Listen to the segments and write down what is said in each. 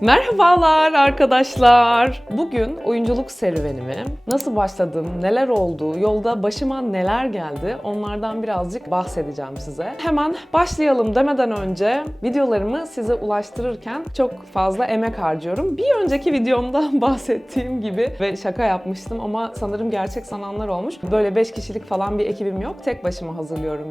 Merhabalar arkadaşlar. Bugün oyunculuk serüvenimi, nasıl başladım, neler oldu, yolda başıma neler geldi onlardan birazcık bahsedeceğim size. Hemen başlayalım demeden önce videolarımı size ulaştırırken çok fazla emek harcıyorum. Bir önceki videomda bahsettiğim gibi ve şaka yapmıştım ama sanırım gerçek sananlar olmuş. Böyle 5 kişilik falan bir ekibim yok. Tek başıma hazırlıyorum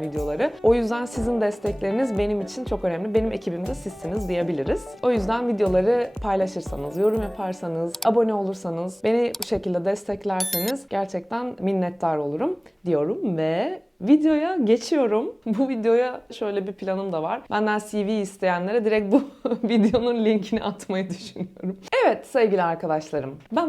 videoları. O yüzden sizin destekleriniz benim için çok önemli. Benim ekibim de sizsiniz diyebiliriz. O yüzden videoları paylaşırsanız, yorum yaparsanız, abone olursanız, beni bu şekilde desteklerseniz gerçekten minnettar olurum diyorum ve videoya geçiyorum. Bu videoya şöyle bir planım da var. Benden CV isteyenlere direkt bu videonun linkini atmayı düşünüyorum. Evet sevgili arkadaşlarım. Ben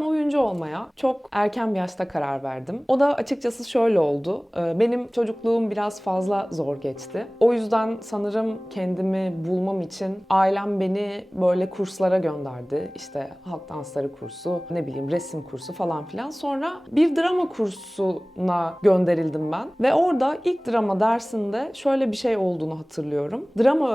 oyuncu olmaya çok erken bir yaşta karar verdim. O da açıkçası şöyle oldu. Ee, Benim çocukluğum biraz fazla zor geçti. O yüzden sanırım kendimi bulmam için ailem beni böyle kurslara gönderdi. İşte halk dansları kursu, ne bileyim resim kursu falan filan. Sonra bir drama kursuna gönderildim ben. Ve orada ilk drama dersinde şöyle bir şey olduğunu hatırlıyorum. Drama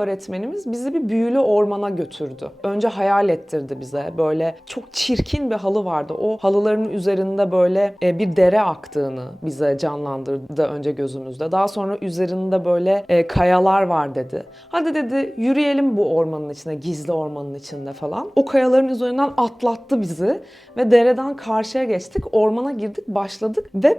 öğretmenimiz bizi bir büyülü ormana götürdü. Önce hayal ettirdi bize. Böyle çok çirkin bir halı vardı. O halıların üzerinde böyle e, bir dere aktığını bize canlandırdı önce gözümüzde. Daha sonra üzerinde böyle e, kayalar var dedi. Hadi dedi yürüyelim bu ormanın içinde, gizli ormanın içinde falan. O kayaların üzerinden atlattı bizi ve dereden karşıya geçtik. Ormana girdik, başladık ve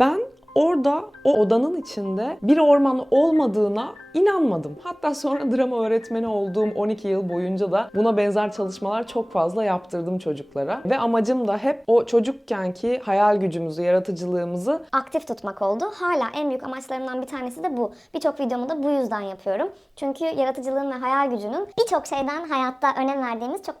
ben Orada o odanın içinde bir orman olmadığına inanmadım. Hatta sonra drama öğretmeni olduğum 12 yıl boyunca da buna benzer çalışmalar çok fazla yaptırdım çocuklara. Ve amacım da hep o çocukkenki hayal gücümüzü, yaratıcılığımızı aktif tutmak oldu. Hala en büyük amaçlarımdan bir tanesi de bu. Birçok videomu da bu yüzden yapıyorum. Çünkü yaratıcılığın ve hayal gücünün birçok şeyden hayatta önem verdiğimiz çok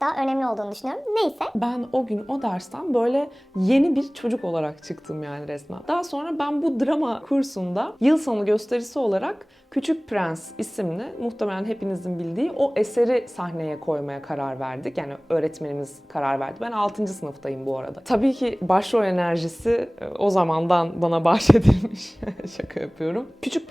daha önemli olduğunu düşünüyorum. Neyse. ben o gün o dersten böyle yeni bir çocuk olarak çıktım yani resmen. Daha sonra ben bu drama kursunda yıl sonu gösterisi olarak Küçük Prens isimli muhtemelen hepinizin bildiği o eseri sahneye koymaya karar verdik. Yani öğretmenimiz karar verdi. Ben 6. sınıftayım bu arada. Tabii ki başrol enerjisi e, o zamandan bana bahşedilmiş. Şaka yapıyorum. Küçük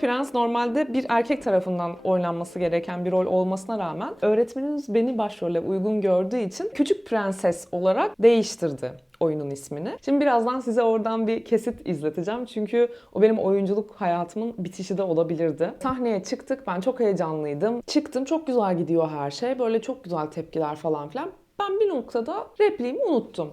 Prens normalde bir erkek tarafından oynanması gereken bir rol olmasına rağmen öğretmenimiz beni başrole uygun gördüğü için Küçük Prenses olarak değiştirdi oyunun ismini. Şimdi birazdan size oradan bir kesit izleteceğim. Çünkü o benim oyunculuk hayatımın bitişi de olabilirdi. Sahneye çıktık. Ben çok heyecanlıydım. Çıktım. Çok güzel gidiyor her şey. Böyle çok güzel tepkiler falan filan. Ben bir noktada repliğimi unuttum.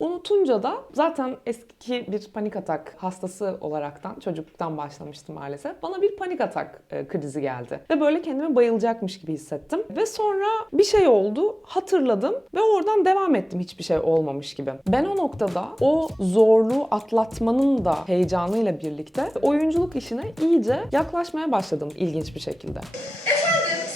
Unutunca da zaten eski bir panik atak hastası olaraktan çocukluktan başlamıştım maalesef. Bana bir panik atak e, krizi geldi. Ve böyle kendimi bayılacakmış gibi hissettim. Ve sonra bir şey oldu, hatırladım ve oradan devam ettim hiçbir şey olmamış gibi. Ben o noktada o zorluğu atlatmanın da heyecanıyla birlikte oyunculuk işine iyice yaklaşmaya başladım ilginç bir şekilde. Efendim?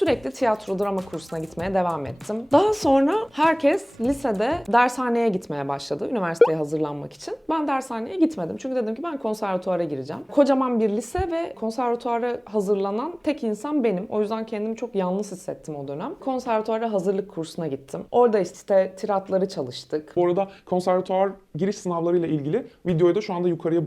Sürekli tiyatro drama kursuna gitmeye devam ettim. Daha sonra herkes lisede dershaneye gitmeye başladı üniversiteye hazırlanmak için. Ben dershaneye gitmedim çünkü dedim ki ben konservatuara gireceğim. Kocaman bir lise ve konservatuara hazırlanan tek insan benim. O yüzden kendimi çok yalnız hissettim o dönem. Konservatuara hazırlık kursuna gittim. Orada işte tiratları çalıştık. Bu arada konservatuar giriş sınavlarıyla ilgili videoyu da şu anda yukarıya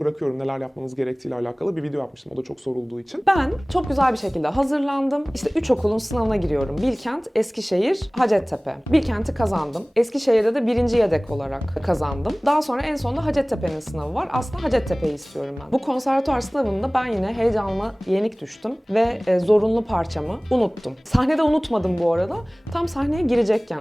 bırakıyorum. Neler yapmanız gerektiğiyle alakalı bir video yapmıştım. O da çok sorulduğu için. Ben çok güzel bir şekilde hazırlandım. İşte 3 okulun sınavına giriyorum. Bilkent, Eskişehir, Hacettepe. Bilkent'i kazandım. Eskişehir'de de birinci yedek olarak kazandım. Daha sonra en sonunda Hacettepe'nin sınavı var. Aslında Hacettepe'yi istiyorum ben. Bu konservatuar sınavında ben yine heyecanıma yenik düştüm ve e, zorunlu parçamı unuttum. Sahnede unutmadım bu arada. Tam sahneye girecekken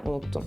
unuttum.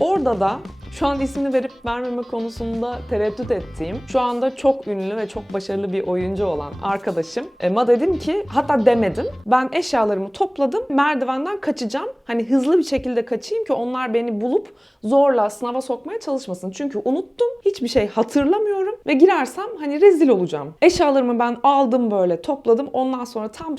Orada da şu an ismini verip vermeme konusunda tereddüt ettiğim, şu anda çok ünlü ve çok başarılı bir oyuncu olan arkadaşım. E, ma dedim ki, hatta demedim. Ben eşyalarımı topladım, merdivenden kaçacağım. Hani hızlı bir şekilde kaçayım ki onlar beni bulup zorla sınava sokmaya çalışmasın. Çünkü unuttum, hiçbir şey hatırlamıyorum ve girersem hani rezil olacağım. Eşyalarımı ben aldım böyle, topladım. Ondan sonra tam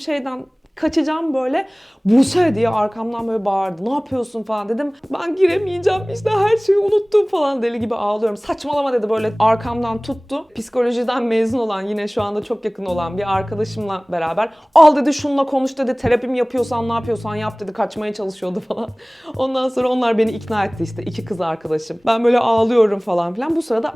şeyden kaçacağım böyle Buse diye arkamdan böyle bağırdı. Ne yapıyorsun falan dedim. Ben giremeyeceğim işte her şeyi unuttum falan deli gibi ağlıyorum. Saçmalama dedi böyle arkamdan tuttu. Psikolojiden mezun olan yine şu anda çok yakın olan bir arkadaşımla beraber al dedi şununla konuş dedi terapim yapıyorsan ne yapıyorsan yap dedi kaçmaya çalışıyordu falan. Ondan sonra onlar beni ikna etti işte iki kız arkadaşım. Ben böyle ağlıyorum falan filan. Bu sırada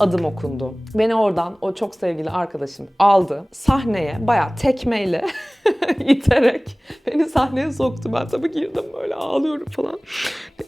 adım okundu. Beni oradan o çok sevgili arkadaşım aldı. Sahneye bayağı tekmeyle iterek beni sahneye soktu. Ben tabii girdim böyle ağlıyorum falan.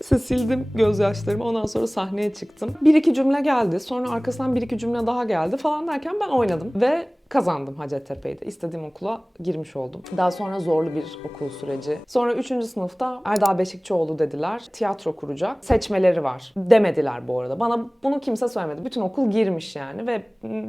Sildim gözyaşlarımı ondan sonra sahneye çıktım. Bir iki cümle geldi sonra arkasından bir iki cümle daha geldi falan derken ben oynadım ve kazandım Hacettepe'de. İstediğim okula girmiş oldum. Daha sonra zorlu bir okul süreci. Sonra 3. sınıfta Erdal Beşikçioğlu dediler. Tiyatro kuracak. Seçmeleri var. Demediler bu arada. Bana bunu kimse söylemedi. Bütün okul girmiş yani ve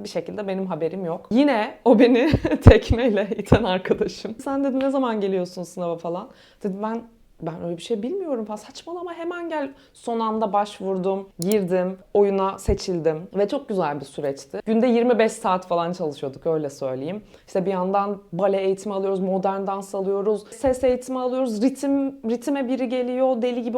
bir şekilde benim haberim yok. Yine o beni tekmeyle iten arkadaşım. Sen dedi ne zaman geliyorsun sınava falan. Dedim ben ben öyle bir şey bilmiyorum falan. Saçmalama hemen gel. Son anda başvurdum, girdim, oyuna seçildim ve çok güzel bir süreçti. Günde 25 saat falan çalışıyorduk öyle söyleyeyim. İşte bir yandan bale eğitimi alıyoruz, modern dans alıyoruz, ses eğitimi alıyoruz, ritim ritime biri geliyor, deli gibi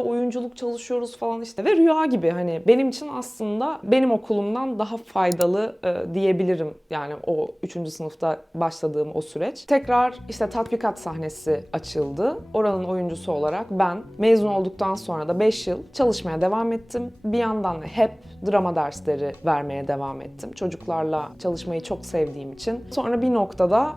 oyunculuk çalışıyoruz falan işte. Ve rüya gibi hani benim için aslında benim okulumdan daha faydalı e, diyebilirim. Yani o 3. sınıfta başladığım o süreç. Tekrar işte tatbikat sahnesi açıldı. Oranın oyuncusu olarak ben mezun olduktan sonra da 5 yıl çalışmaya devam ettim. Bir yandan da hep drama dersleri vermeye devam ettim. Çocuklarla çalışmayı çok sevdiğim için. Sonra bir noktada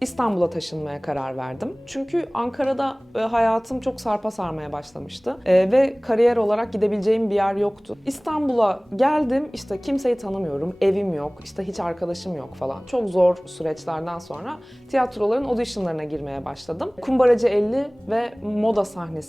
İstanbul'a taşınmaya karar verdim. Çünkü Ankara'da e, hayatım çok sarpa sarmaya başlamıştı. E, ve kariyer olarak gidebileceğim bir yer yoktu. İstanbul'a geldim işte kimseyi tanımıyorum, evim yok, işte hiç arkadaşım yok falan. Çok zor süreçlerden sonra tiyatroların auditionlarına girmeye başladım. Kumbaracı 50 ve Moda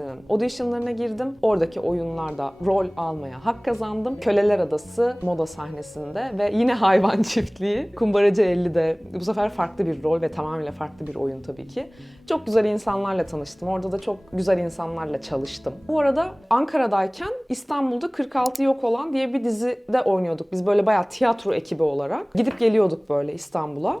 sahnesinin auditionlarına girdim. Oradaki oyunlarda rol almaya hak kazandım. Köleler Adası Moda sahnesinde ve yine hayvan çiftliği. Kumbaracı 50'de bu sefer farklı bir rol ve tamamıyla farklı bir oyun tabii ki. Çok güzel insanlarla tanıştım. Orada da çok güzel insanlarla çalıştım. Bu arada Ankara'dayken İstanbul'da 46 Yok Olan diye bir dizide oynuyorduk. Biz böyle bayağı tiyatro ekibi olarak gidip geliyorduk böyle İstanbul'a.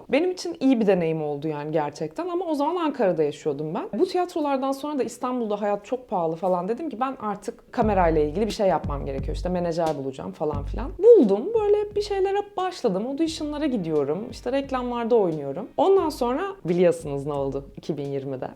Benim için iyi bir deneyim oldu yani gerçekten ama o zaman Ankara'da yaşıyordum ben. Bu tiyatrolardan sonra da İstanbul'da hayat çok pahalı falan dedim ki ben artık kamerayla ilgili bir şey yapmam gerekiyor. İşte menajer bulacağım falan filan. Buldum böyle bir şeylere başladım. Auditionlara gidiyorum. İşte reklamlarda oynuyorum. Ondan sonra biliyorsunuz ne oldu 2020'de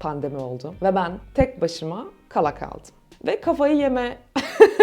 pandemi oldu ve ben tek başıma kala kaldım. Ve kafayı yeme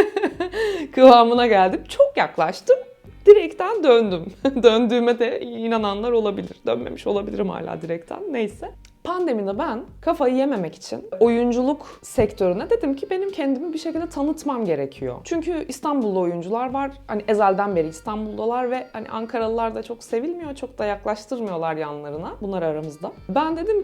kıvamına geldim. Çok yaklaştım. Direkten döndüm. Döndüğüme de inananlar olabilir. Dönmemiş olabilirim hala direkten. Neyse. Pandemide ben kafayı yememek için oyunculuk sektörüne dedim ki benim kendimi bir şekilde tanıtmam gerekiyor. Çünkü İstanbullu oyuncular var. Hani ezelden beri İstanbul'dalar ve hani Ankaralılar da çok sevilmiyor, çok da yaklaştırmıyorlar yanlarına. Bunlar aramızda. Ben dedim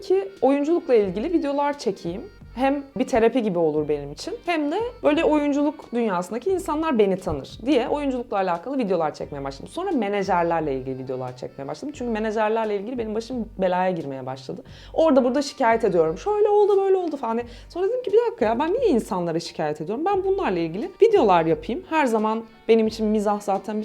ki oyunculukla ilgili videolar çekeyim. Hem bir terapi gibi olur benim için hem de böyle oyunculuk dünyasındaki insanlar beni tanır diye oyunculukla alakalı videolar çekmeye başladım. Sonra menajerlerle ilgili videolar çekmeye başladım. Çünkü menajerlerle ilgili benim başım belaya girmeye başladı. Orada burada şikayet ediyorum. Şöyle oldu böyle oldu falan. Sonra dedim ki bir dakika ya ben niye insanlara şikayet ediyorum? Ben bunlarla ilgili videolar yapayım. Her zaman benim için mizah zaten bir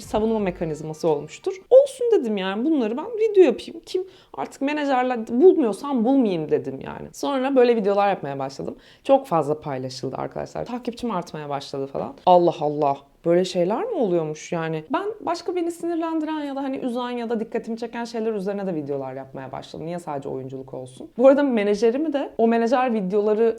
savunma mekanizması olmuştur. Olsun dedim yani bunları ben video yapayım. Kim artık menajerler bulmuyorsam bulmayayım dedim yani. Sonra böyle videolar yapmaya başladım. Çok fazla paylaşıldı arkadaşlar. Takipçim artmaya başladı falan. Allah Allah. Böyle şeyler mi oluyormuş yani? Ben başka beni sinirlendiren ya da hani üzen ya da dikkatimi çeken şeyler üzerine de videolar yapmaya başladım. Niye sadece oyunculuk olsun? Bu arada menajerimi de o menajer videoları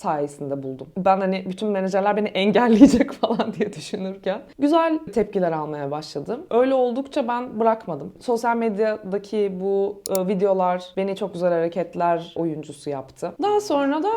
sayesinde buldum. Ben hani bütün menajerler beni engelleyecek falan diye düşünürken güzel tepkiler almaya başladım. Öyle oldukça ben bırakmadım. Sosyal medyadaki bu e, videolar beni çok güzel hareketler oyuncusu yaptı. Daha sonra da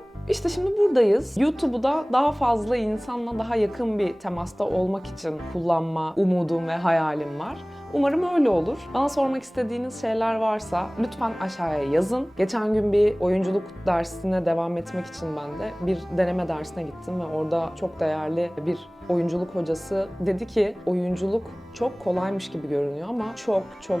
işte şimdi buradayız. YouTube'u da daha fazla insanla daha yakın bir temasta olmak için kullanma umudum ve hayalim var. Umarım öyle olur. Bana sormak istediğiniz şeyler varsa lütfen aşağıya yazın. Geçen gün bir oyunculuk dersine devam etmek için ben de bir deneme dersine gittim ve orada çok değerli bir oyunculuk hocası dedi ki oyunculuk çok kolaymış gibi görünüyor ama çok çok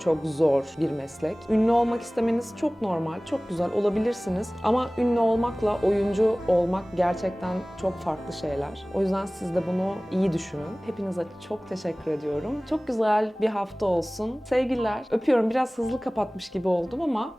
çok zor bir meslek. Ünlü olmak istemeniz çok normal, çok güzel olabilirsiniz ama ünlü olmakla oyuncu olmak gerçekten çok farklı şeyler. O yüzden siz de bunu iyi düşünün. Hepinize çok teşekkür ediyorum. Çok güzel bir hafta olsun. Sevgiler. Öpüyorum. Biraz hızlı kapatmış gibi oldum ama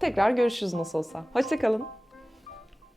tekrar görüşürüz nasıl olsa. Hoşçakalın.